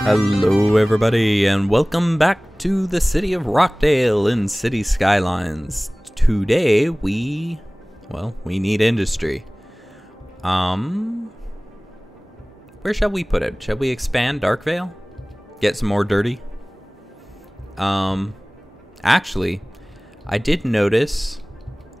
Hello everybody and welcome back to the city of Rockdale in City Skylines. Today we, well, we need industry. Um, where shall we put it? Shall we expand Darkvale? Get some more dirty? Um, actually, I did notice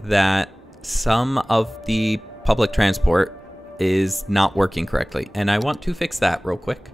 that some of the public transport is not working correctly and I want to fix that real quick.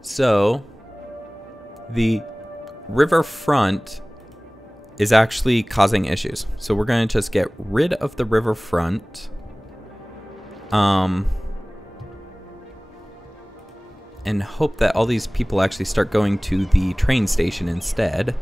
So, the riverfront is actually causing issues. So we're going to just get rid of the riverfront. Um, and hope that all these people actually start going to the train station instead.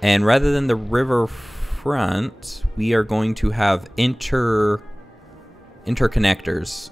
And rather than the riverfront, we are going to have inter interconnectors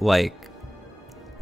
like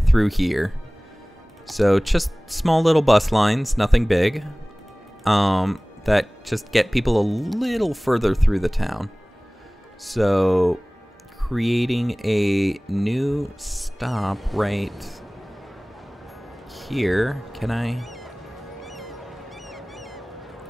through here. So just small little bus lines, nothing big, um, that just get people a little further through the town. So creating a new stop right here. Can I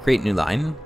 create new line?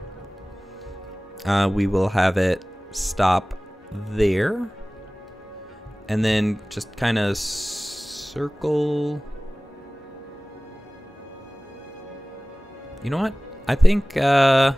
Uh, we will have it stop there. And then just kind of circle You know what? I think, uh...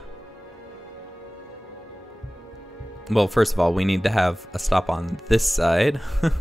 Well, first of all, we need to have a stop on this side.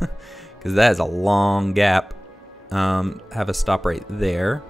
Because that is a long gap. Um, have a stop right there.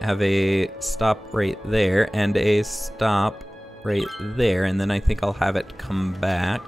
Have a stop right there. And a stop right there. And then I think I'll have it come back.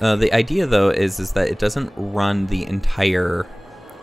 Uh, the idea, though, is, is that it doesn't run the entire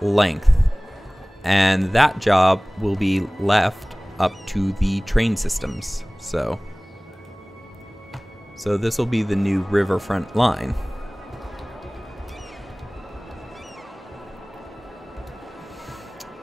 length and that job will be left up to the train systems. So, so this will be the new riverfront line.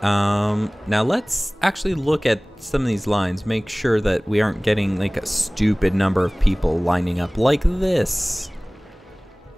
Um, now let's actually look at some of these lines, make sure that we aren't getting like a stupid number of people lining up like this.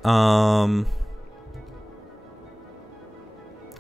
Um,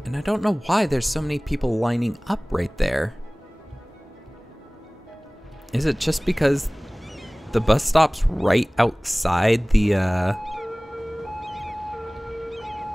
and I don't know why there's so many people lining up right there. Is it just because the bus stop's right outside the, uh...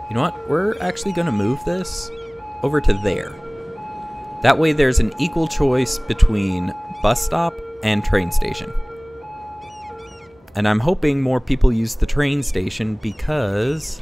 You know what? We're actually going to move this over to there. That way there's an equal choice between bus stop and train station. And I'm hoping more people use the train station because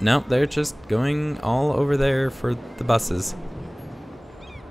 Nope, they're just going all over there for the buses.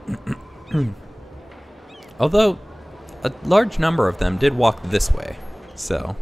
Although, a large number of them did walk this way, so.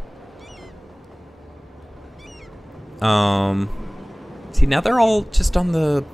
Um, see, now they're all just on the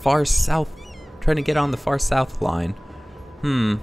far south, trying to get on the far south line. Hmm.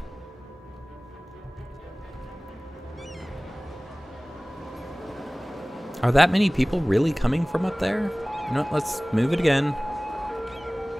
Are that many people really coming from up there? You know what, let's move it again.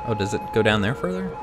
Oh, does it go down there further?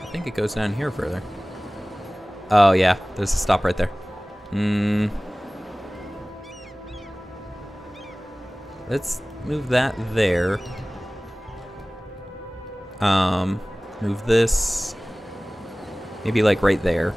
I think it goes down here further. Oh yeah, there's a stop right there. Hmm. Let's move that there. Um, move this maybe like right there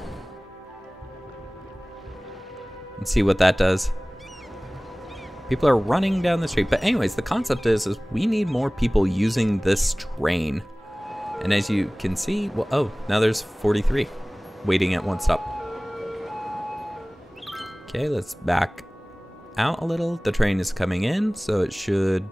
and see what that does. People are running down the street. But anyways, the concept is, is we need more people using this train. And as you can see, well, oh, now there's 43 waiting at one stop. Okay, let's back out a little. The train is coming in, so it should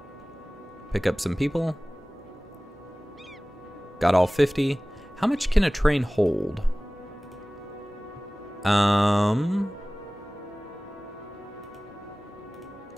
pick up some people. Got all 50. How much can a train hold? Um,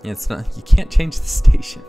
It's not, you can't change the station.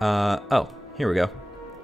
Uh, oh, here we go.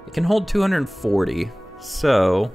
It can hold 240, so...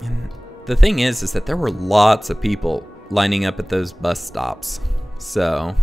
And the thing is, is that there were lots of people lining up at those bus stops, so...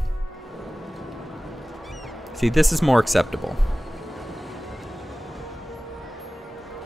See, this is more acceptable.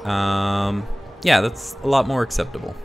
Um, yeah, that's a lot more acceptable.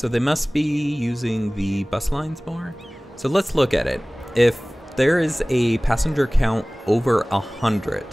So they must be using the bus lines more. So let's look at it. If there is a passenger count over a hundred,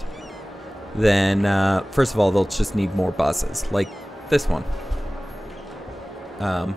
then uh, first of all they'll just need more buses, like this one. Um,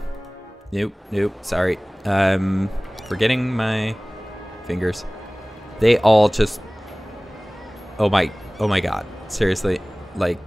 nope, nope, sorry. Um, forgetting my fingers. They all just. Oh my, oh my god, seriously, like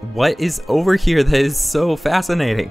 what is over here that is so fascinating?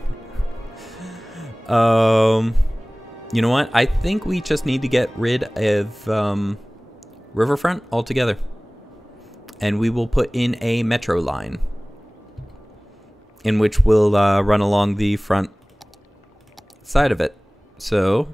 Um, you know what? I think we just need to get rid of um, Riverfront altogether. And we will put in a metro line. In which we'll uh, run along the front side of it. So,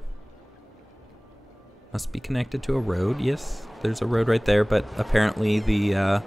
must be connected to a road. Yes, there's a road right there, but apparently the uh,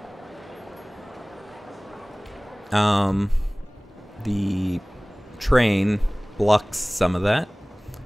um, the train blocks some of that.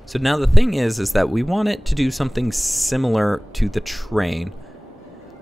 So now the thing is, is that we want it to do something similar to the train.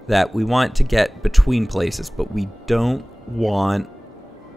That we want to get between places, but we don't want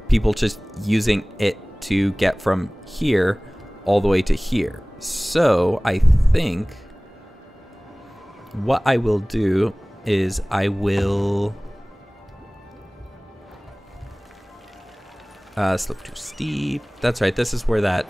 people just using it to get from here all the way to here. So I think what I will do is I will Uh, slope too steep. That's right, this is where that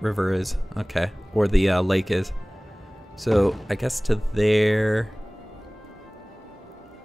river is. Okay, or the uh, lake is. So I guess to there.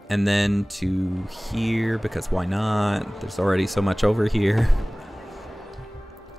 And then to here, because why not? There's already so much over here.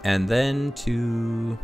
And then to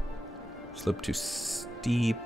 slope too steep.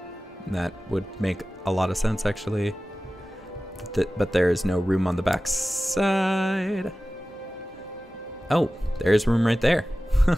That would make a lot of sense, actually. Th but there is no room on the back side. Oh, there's room right there.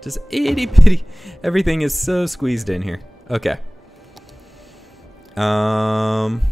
Just itty bitty. Everything is so squeezed in here. Okay. Um,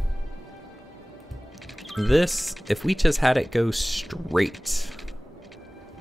this, if we just had it go straight,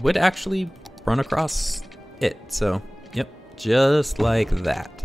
would actually run across it. So, yep, just like that.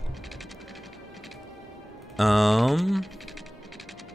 Um,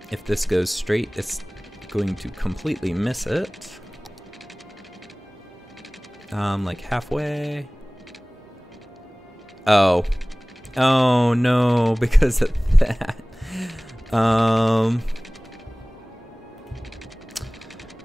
if this goes straight, it's going to completely miss it. Um, like halfway. Oh. Oh no, because of that. Um.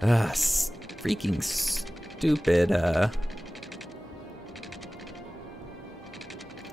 Ah, freaking stupid, uh.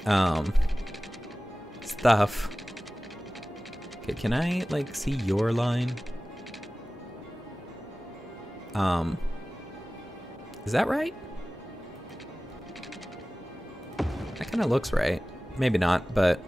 Um. Stuff. Okay, can I, like, see your line? Um. Is that right? Kind of looks right. Maybe not, but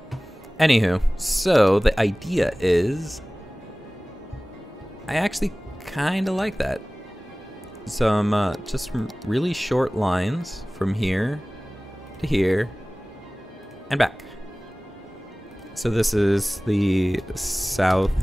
anywho. So the idea is, I actually kind of like that. Some uh, just really short lines from here to here and back. So this is the South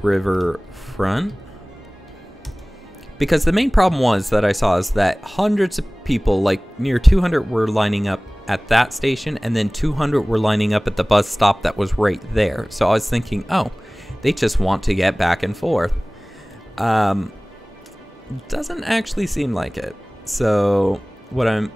River front. Because the main problem was that I saw is that hundreds of people, like near 200 were lining up at that station, and then 200 were lining up at the bus stop that was right there. So I was thinking, oh, they just want to get back and forth. Um, doesn't actually seem like it. So what I'm,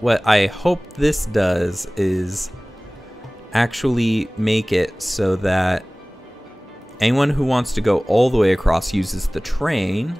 what I hope this does is actually make it so that anyone who wants to go all the way across uses the train.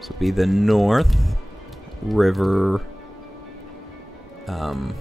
So be the North River um,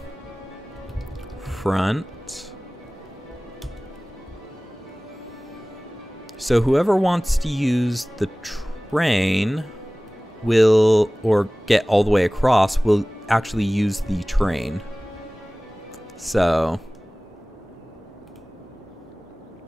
front. So whoever wants to use the train will, or get all the way across, will actually use the train. So,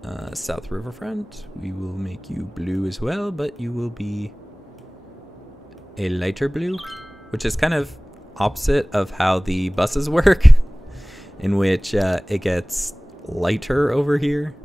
uh, South Riverfront, we will make you blue as well, but you will be a lighter blue, which is kind of opposite of how the buses work, in which uh, it gets lighter over here.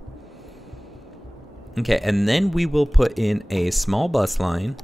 Okay, and then we will put in a small bus line,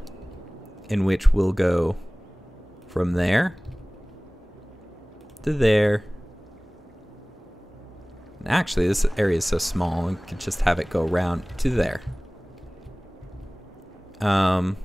in which we'll go from there to there. Actually, this area is so small, we could just have it go around to there. Um,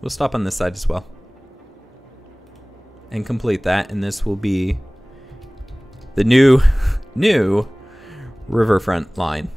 we'll stop on this side as well. And complete that, and this will be the new, new riverfront line.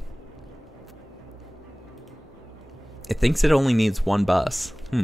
It thinks it only needs one bus. Hmm.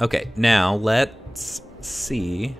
Okay, now let's see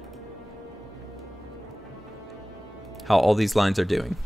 how all these lines are doing.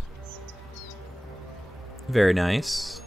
Very nice.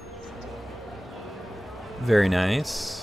Very nice.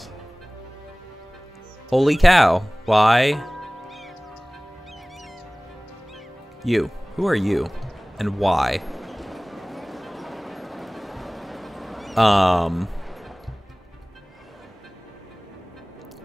Holy cow. Why? You. Who are you? And why? Um...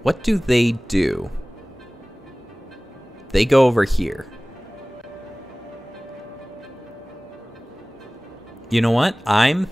What do they do? They go over here. You know what? I'm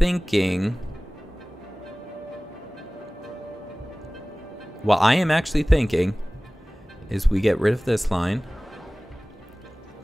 thinking... What I am actually thinking is we get rid of this line.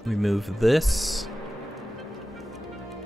We move this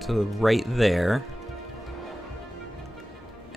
to right there.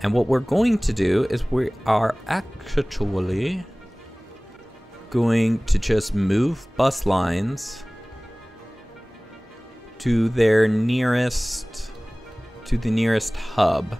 And what we're going to do is we are actually going to just move bus lines to their nearest, to the nearest hub.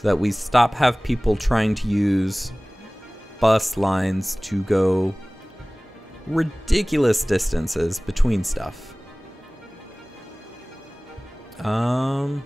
So that we stop have people trying to use bus lines to go ridiculous distances between stuff. Um,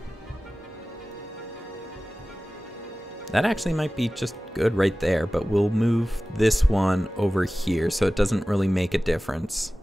that actually might be just good right there, but we'll move this one over here so it doesn't really make a difference.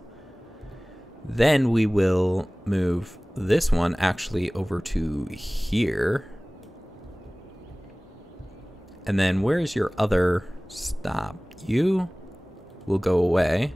Then we will move this one actually over to here. And then where's your other stop? You will go away.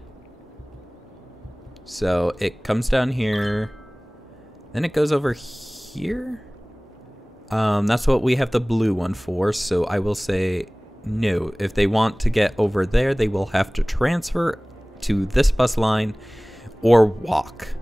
So it comes down here. Then it goes over here. Um, that's what we have the blue one for. So I will say no. If they want to get over there, they will have to transfer to this bus line or walk.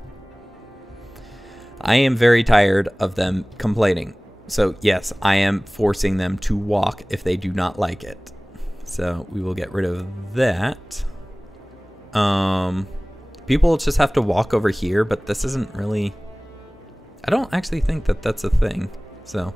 I am very tired of them complaining. So yes, I am forcing them to walk if they do not like it. So we will get rid of that. Um, people just have to walk over here, but this isn't really... I don't actually think that that's a thing. So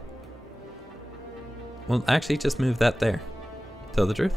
we'll actually just move that there. Tell the truth.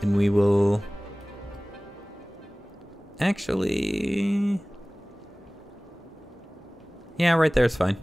And we will Actually... Yeah, right there is fine.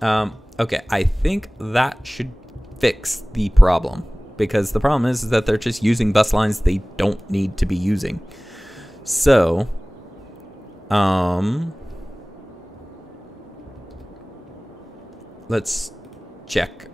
Um, okay, I think that should fix the problem. Because the problem is, is that they're just using bus lines they don't need to be using. So, um, let's check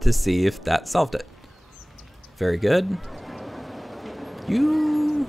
to see if that solved it. Very good. You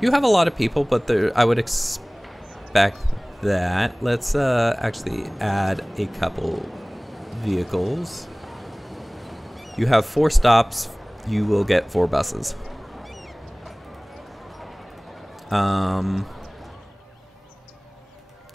you have a lot of people, but I would expect that. Let's uh, actually add a couple vehicles. You have four stops. You will get four buses. Um,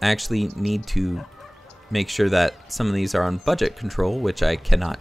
I actually need to make sure that some of these are on budget control, which I cannot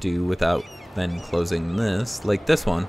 do without then closing this, like this one.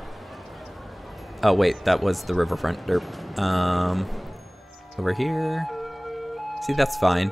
Oh, wait, that was the riverfront derp. Um, over here. See, that's fine.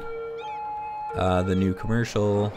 Uh, the new commercial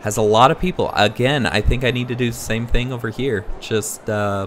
has a lot of people. Again, I think I need to do the same thing over here. Just uh,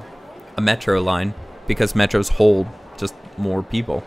a metro line because metros hold just more people.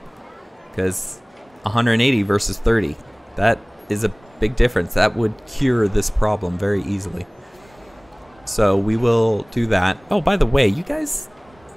Because 180 versus 30, that is a big difference. That would cure this problem very easily. So we will do that. Oh, by the way, you guys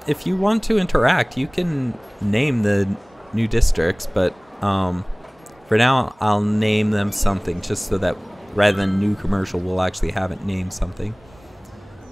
if you want to interact, you can name the new districts, but um, for now, I'll name them something just so that rather than new commercial, we'll actually have it named something.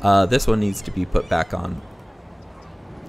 Uh, this one needs to be put back on.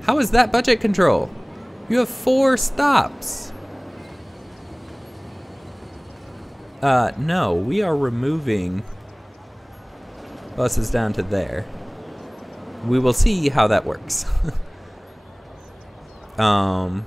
How is that budget control? You have four stops. Uh, no, we are removing buses down to there. We will see how that works. Um,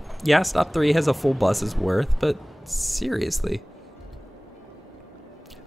yeah, stop three has a full bus's worth, but seriously.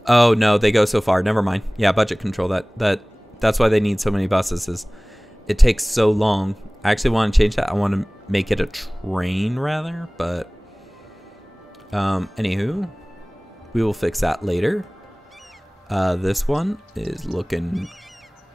Oh no, they go so far. Never mind. Yeah, budget control. That that that's why they need so many buses. Is it takes so long. I actually want to change that. I want to make it a train rather, but um, anywho, we will fix that later. Uh, this one is looking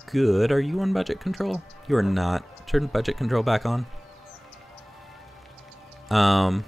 good. Are you on budget control? You are not. Turn budget control back on. Um,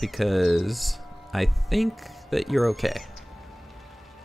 because I think that you're okay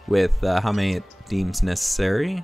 with uh, how many it deems necessary.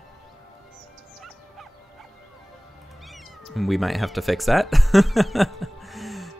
We might have to fix that.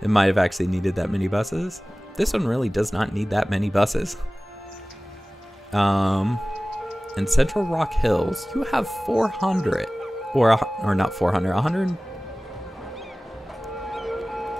it might have actually needed that many buses. This one really does not need that many buses. Um, in Central Rock Hills, you have 400. Or, or not 400, 100.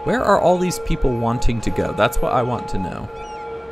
Where are all these people wanting to go? That's what I want to know.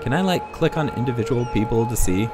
Can I like click on individual people to see?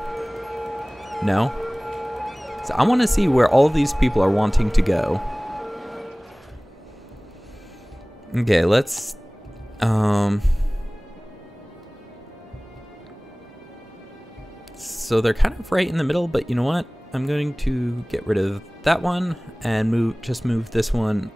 No? So I want to see where all these people are wanting to go. Okay, let's um So they're kind of right in the middle, but you know what? I'm going to get rid of that one and move just move this one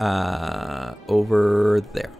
uh, over there.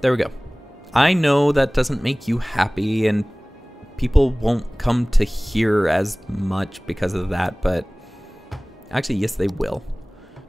There we go. I know that doesn't make you happy and people won't come to here as much because of that, but actually, yes, they will.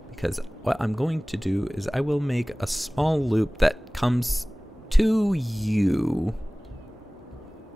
Because what I'm going to do is I will make a small loop that comes to you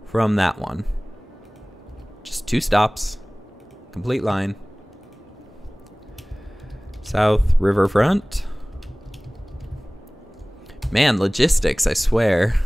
from that one. Just two stops. Complete line. South Riverfront. Man, logistics, I swear.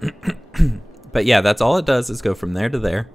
but yeah, that's all it does is go from there to there.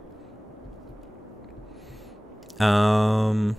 Um...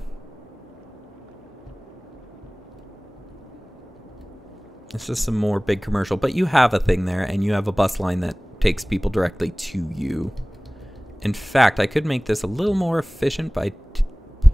It's just some more big commercial, but you have a thing there, and you have a bus line that takes people directly to you. In fact, I could make this a little more efficient by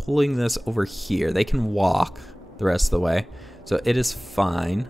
pulling this over here. They can walk the rest of the way, so it is fine.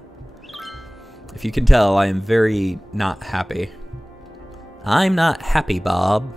If you can tell, I am very not happy. I'm not happy, Bob.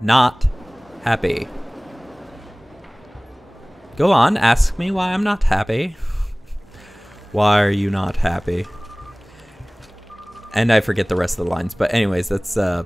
Not happy. Go on, ask me why I'm not happy. why are you not happy? And I forget the rest of the lines, but anyways, that's uh,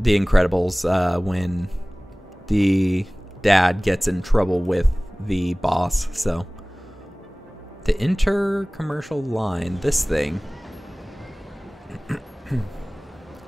the Incredibles uh, when the dad gets in trouble with the boss. So the inter-commercial line, this thing,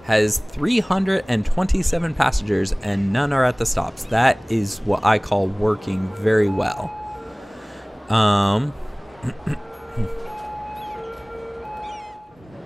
has 327 passengers and none are at the stops. That is what I call working very well. Um,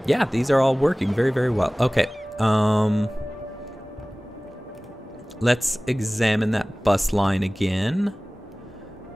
yeah, these are all working very, very well. Okay. Um, Let's examine that bus line again.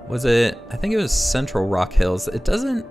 Was it, I think it was Central Rock Hills. It doesn't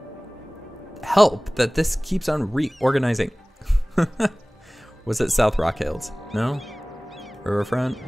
help that this keeps on reorganizing. was it South Rock Hills? No? Riverfront?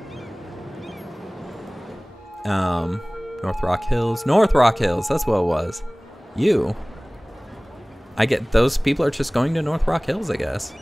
Um, North Rock Hills? North Rock Hills, that's what it was. You. I get, those people are just going to North Rock Hills, I guess.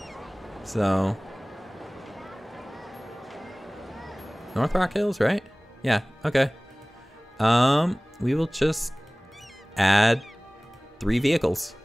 So, North Rock Hills, right? Yeah, okay. Um, we will just add three vehicles.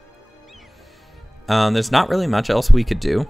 Um, there's not really much else we could do.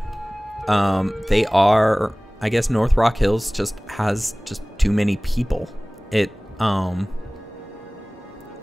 Um, they are, I guess North Rock Hills just has just too many people. It, um,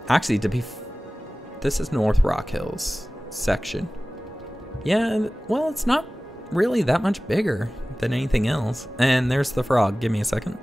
actually to be, this is North Rock Hills section. Yeah, well, it's not really that much bigger than anything else. And there's the frog. Give me a second.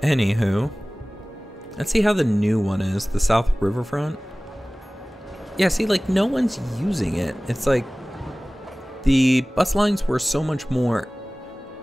Anywho, let's see how the new one is, the South Riverfront. Yeah, see, like, no one's using it. It's like, the bus lines were so much more,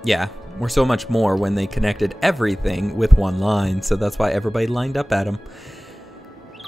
yeah, were so much more when they connected everything with one line, so that's why everybody lined up at them.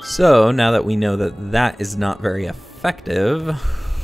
So, now that we know that that is not very effective, effective.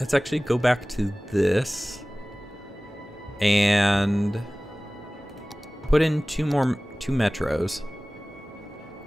Let's actually go back to this and put in two more, two metros.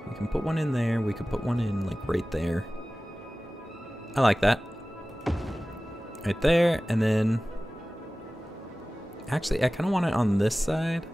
We can put one in there. We could put one in like right there. I like that. Right there, and then... Actually, I kind of want it on this side.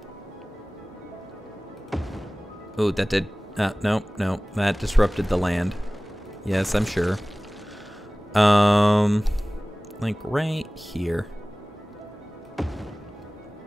Oh, that did... Uh, no, no. That disrupted the land. Yes, I'm sure. Um, like right here.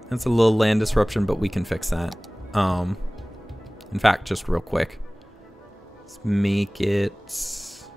That's a little land disruption, but we can fix that. Um, in fact, just real quick. Let's make it...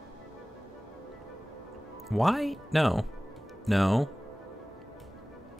Why? No. No.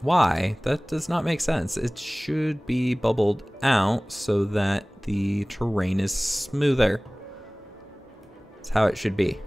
Why? That does not make sense. It should be bubbled out so that the terrain is smoother. How it should be.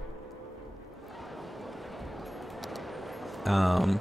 Um,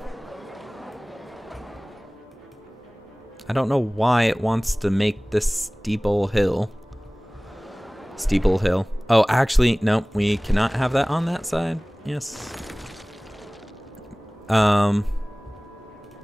I don't know why it wants to make this steeple hill. Steeple hill. Oh, actually, no, we cannot have that on that side. Yes. Um,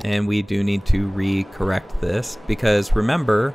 and we do need to re-correct this because remember,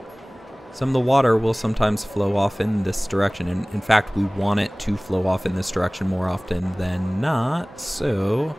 some of the water will sometimes flow off in this direction. And in fact, we want it to flow off in this direction more often than not. So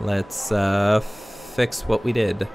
let's uh, fix what we did.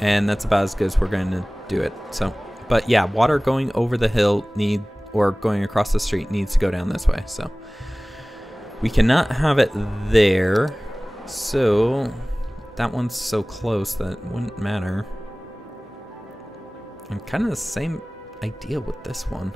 And that's about as good as we're going to do it. So, but yeah, water going over the hill need or going across the street needs to go down this way. So we cannot have it there. So that one's so close that it wouldn't matter. And kind of the same idea with this one.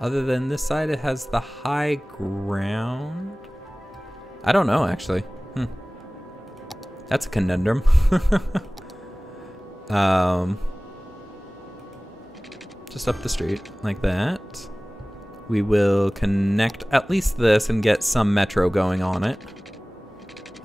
Other than this side, it has the high ground. I don't know, actually. Hmm. That's a conundrum. um, just up the street, like that. We will connect at least this and get some metro going on it.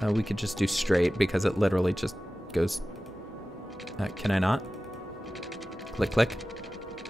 Uh, we could just do straight because it literally just goes... Uh, can I not? Click, click.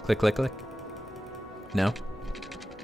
Click, click, click. No?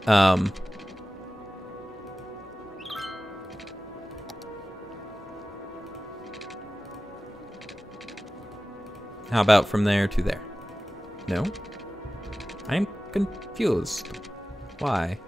Um... How about from there to there? No? I'm confused. Why?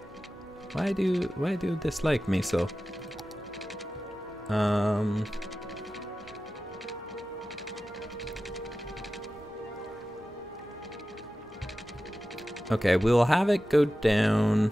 Why do why do you dislike me so? Um Okay, we'll have it go down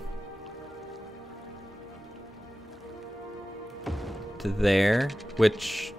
to there, which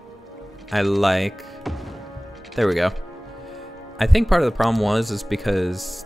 I like. There we go. I think part of the problem was is because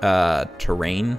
uh, terrain.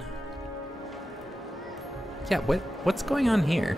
Yeah, what what's going on here?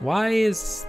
Why is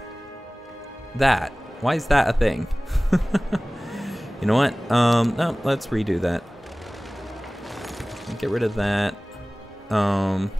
that? Why is that a thing? you know what? Um, no, let's redo that. Get rid of that. Um,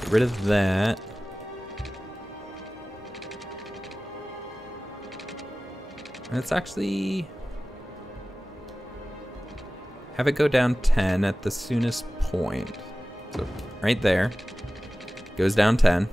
get rid of that. And it's actually... Have it go down 10 at the soonest point. So, right there. Goes down 10.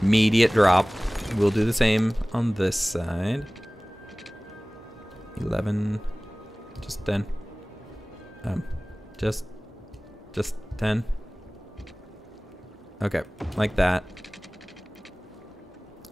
Immediate drop. We'll do the same on this side. 11. Just 10. Um, just, just 10. Okay, like that.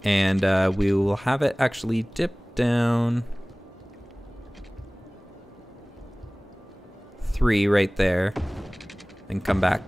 And uh, we will have it actually dip down three right there. And come back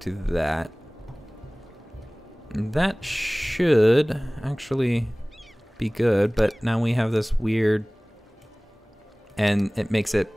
to that. That should actually be good, but now we have this weird... And it makes it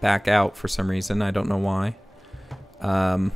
back out for some reason. I don't know why. Um,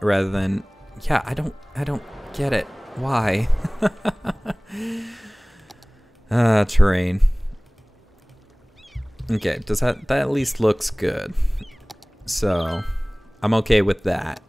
rather than... Yeah, I don't... I don't get it. Why? Ah, terrain. Okay, does that that at least looks good. So, I'm okay with that.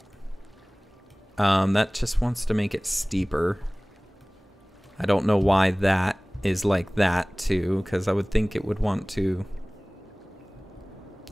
Um, that just wants to make it steeper. I don't know why that is like that too, because I would think it would want to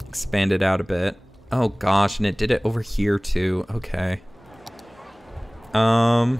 expand it out a bit. Oh gosh, and it did it over here too. Okay. Um,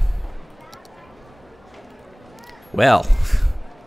Well,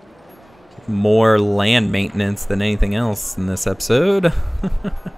more land maintenance than anything else in this episode.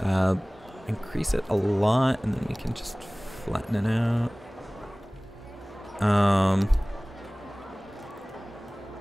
uh, increase it a lot, and then we can just flatten it out. Um,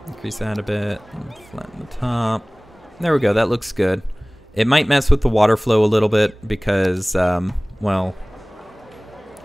increase that a bit, and flatten the top. There we go, that looks good. It might mess with the water flow a little bit because, um, well,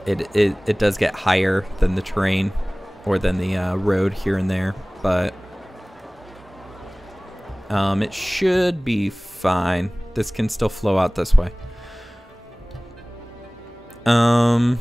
it, it, it does get higher than the terrain or than the uh, road here and there, but um, it should be fine. This can still flow out this way. Um,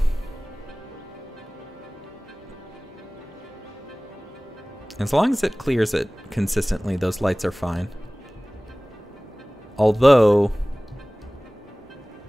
as long as it clears it consistently, those lights are fine. Although,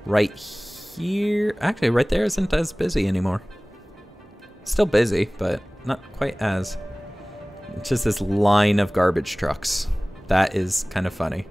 right here, actually right there isn't as busy anymore. Still busy, but not quite as. It's just this line of garbage trucks. That is kind of funny.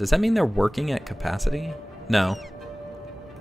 Does that mean they're working at capacity? No.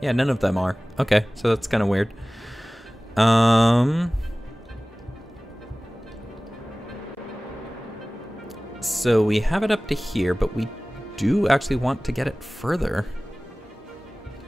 Yeah, none of them are. Okay, so that's kind of weird. Um... So we have it up to here, but we do actually want to get it further.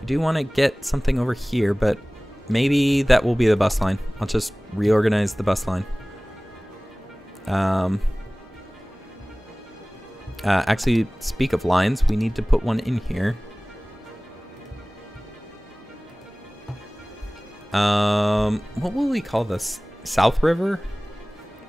We do want to get something over here, but maybe that will be the bus line. I'll just reorganize the bus line. Um, uh, actually, speak of lines, we need to put one in here. Um, what will we call this? South River?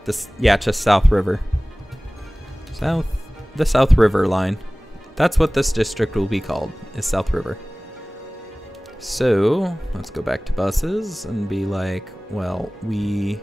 This, yeah, just South River. South, the South River line. That's what this district will be called, is South River. So, let's go back to buses and be like, well, we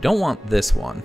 don't want this one.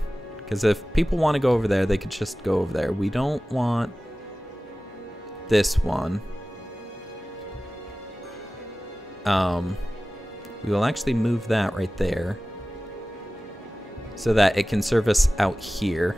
Because if people want to go over there, they could just go over there. We don't want this one. Um, we will actually move that right there. So that it can service out here.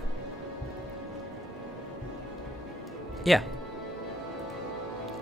Yeah.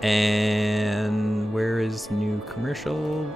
And where is new commercial?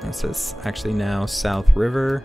This is actually now South River.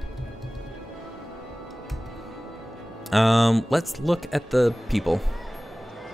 Um, let's look at the people.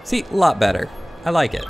See, a lot better. I like it.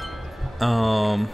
Um,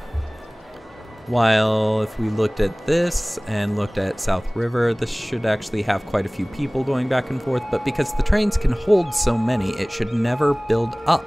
while if we looked at this and looked at South River, this should actually have quite a few people going back and forth, but because the trains can hold so many, it should never build up.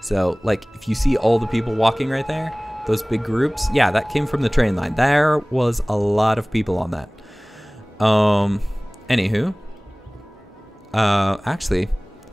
So, like, if you see all the people walking right there, those big groups, yeah, that came from the train line. There was a lot of people on that. Um, anywho, uh, actually,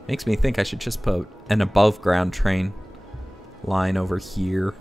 makes me think I should just put an above ground train line over here.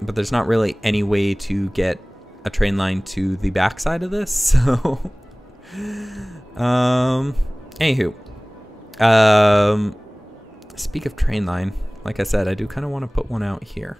But there's not really any way to get a train line to the backside of this, so... um, anywho. Um, speak of train line, like I said, I do kind of want to put one out here.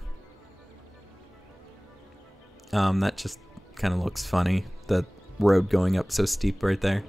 Um, that just kind of looks funny, the road going up so steep right there.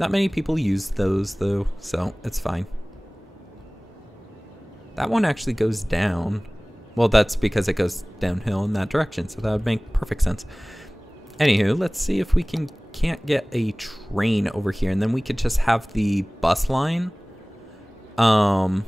Not many people use those though, so it's fine. That one actually goes down. Well, that's because it goes downhill in that direction, so that would make perfect sense. Anywho, let's see if we can can't get a train over here, and then we could just have the bus line. Um,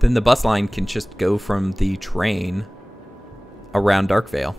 then the bus line can just go from the train around Darkvale.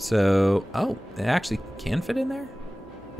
So, oh, it actually can fit in there?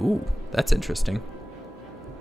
Ooh, that's interesting.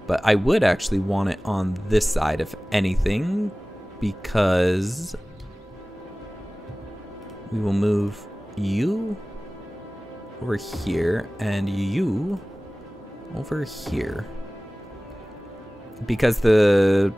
But I would actually want it on this side, if anything, because we will move you over here and you over here. Because the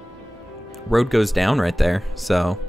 road goes down right there, so...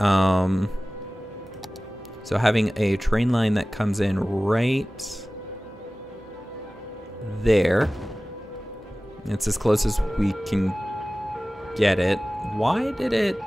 Um... So having a train line that comes in right there. It's as close as we can get it. Why did it...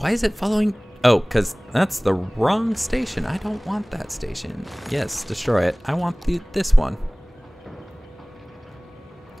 Why is it following... Oh, because that's the wrong station. I don't want that station. Yes, destroy it. I want the this one.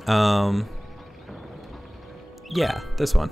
Um... Yeah, this one.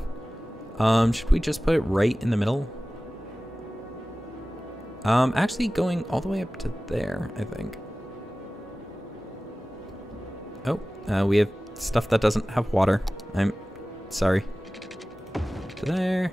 Um, should we just put it right in the middle? Um, actually going all the way up to there, I think. Oh, uh, we have stuff that doesn't have water. I'm sorry. To there.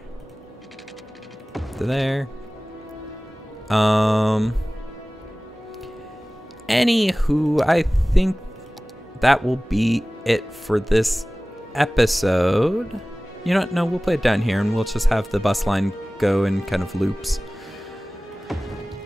To there. Um. Anywho, I think that will be it for this episode. You know what? No, we'll play it down here and we'll just have the bus line go in kind of loops.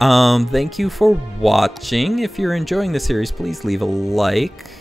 Um, thank you for watching. If you're enjoying the series, please leave a like.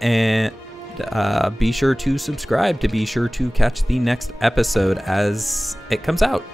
And uh, be sure to subscribe to be sure to catch the next episode as it comes out.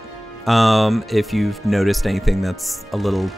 Um, if you've noticed anything that's a little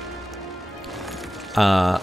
uh,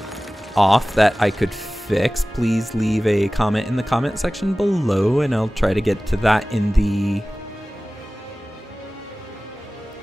off that I could fix, please leave a comment in the comment section below and I'll try to get to that in the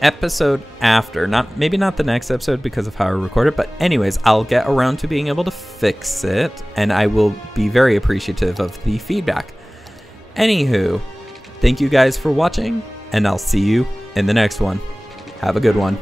episode after. Not maybe not the next episode because of how I record it, but anyways, I'll get around to being able to fix it and I will be very appreciative of the feedback. Anywho, thank you guys for watching and I'll see you in the next one. Have a good one.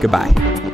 Goodbye.